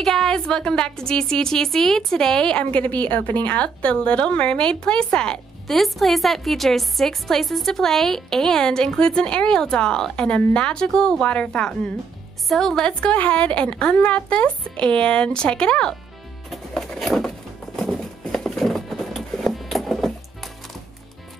Hey guys, welcome back to DCTC. Today I'm going to be opening up the Little Mermaid playset. This playset features six places to play and includes an Ariel doll and a magical water fountain. So let's go ahead and unwrap this and check it out.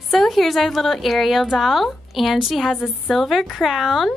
So here's our little Ariel doll and she has a silver crown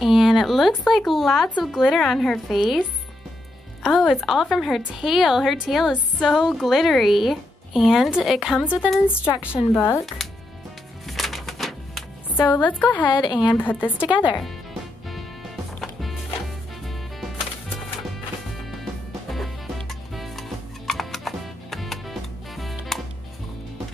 and it looks like lots of glitter on her face. Oh, it's all from her tail. Her tail is so glittery. And it comes with an instruction book. So let's go ahead and put this together.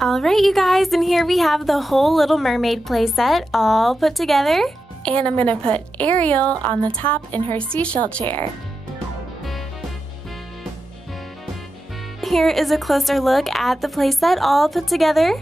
Alright you guys, and here we have the whole Little Mermaid playset all put together. And I'm gonna put Ariel on the top in her seashell chair. Here is a closer look at the playset all put together.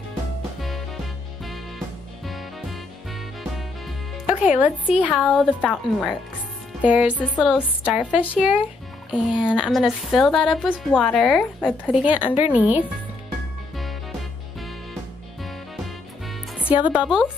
Okay, let's see how the fountain works. There's this little starfish here, and I'm gonna fill that up with water by putting it underneath. See all the bubbles?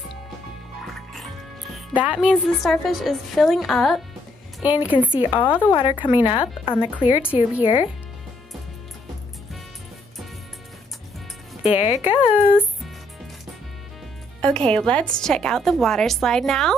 That means the starfish is filling up and you can see all the water coming up on the clear tube here. There it goes. Okay, let's check out the water slide now.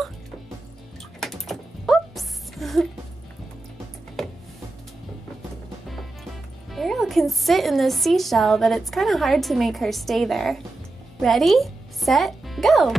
Oops. Ariel can sit in the seashell, but it's kind of hard to make her stay there. Ready, set, Go!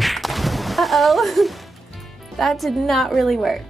Uh-oh. that did not really work.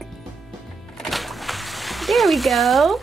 There we go.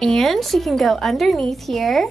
And she can go underneath here.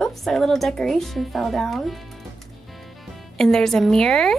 Oops, our little decoration fell down. And there's a mirror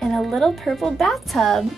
and a little purple bathtub.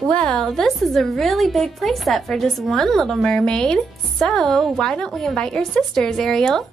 Well, this is a really big playset for just one Little Mermaid. So why don't we invite your sisters, Ariel?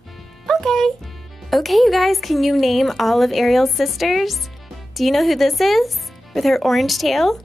Okay. Okay, you guys, can you name all of Ariel's sisters? Do you know who this is with her orange tail?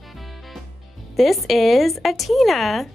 This is Attina.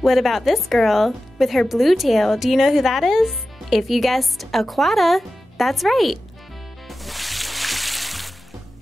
What about this girl with her blue tail? Do you know who that is? If you guessed Aquata, that's right.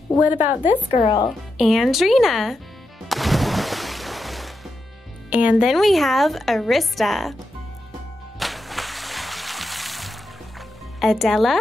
What about this girl? Andrina. And then we have Arista. Adella.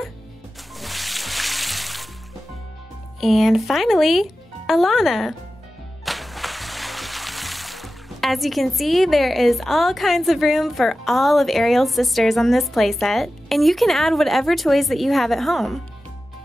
And finally, Alana. As you can see, there is all kinds of room for all of Ariel's sisters on this playset, and you can add whatever toys that you have at home.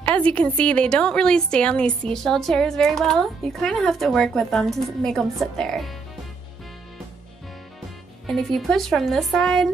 As you can see, they don't really stay on these seashell chairs very well. You kind of have to work with them to make them sit there. And if you push from this side,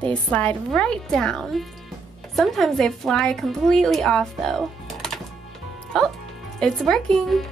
they slide right down. Sometimes they fly completely off though. Oh, it's working.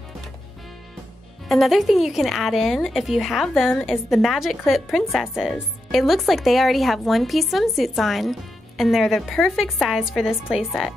Another thing you can add in, if you have them, is the Magiclip Princesses. It looks like they already have one-piece swimsuits on, and they're the perfect size for this playset.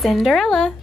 Cinderella.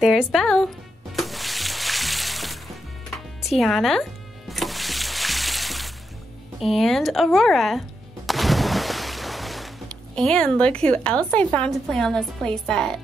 There's Belle. Tiana, and Aurora. And look who else I found to play on this playset.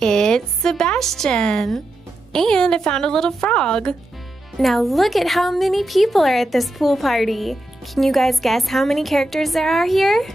It's Sebastian. And I found a little frog. Now look at how many people are at this pool party. Can you guys guess how many characters there are here?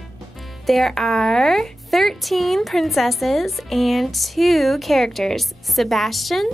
There are 13 princesses and two characters Sebastian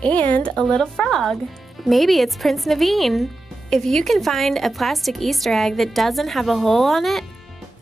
and a little frog. Maybe it's Prince Naveen. If you can find a plastic Easter egg that doesn't have a hole on it,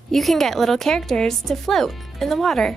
you can get little characters to float in the water.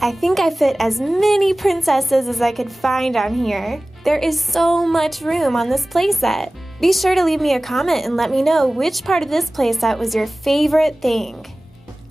I think I fit as many princesses as I could find on here. There is so much room on this playset. Be sure to leave me a comment and let me know which part of this playset was your favorite thing.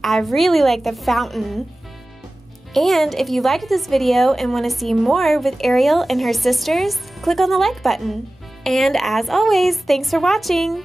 I really like the fountain. And if you liked this video and want to see more with Ariel and her sisters, click on the like button. And as always, thanks for watching!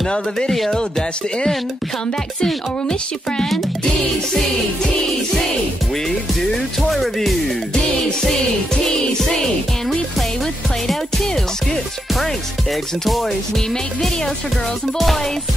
Another video, that's the end. Come back soon or we'll miss you, friend. DCTC. We do toy reviews, DCTC. And we play with Play Doh too. skits, pranks, eggs, and toys. We make videos for girls and boys.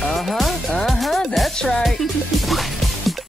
Uh huh, uh huh, that's right.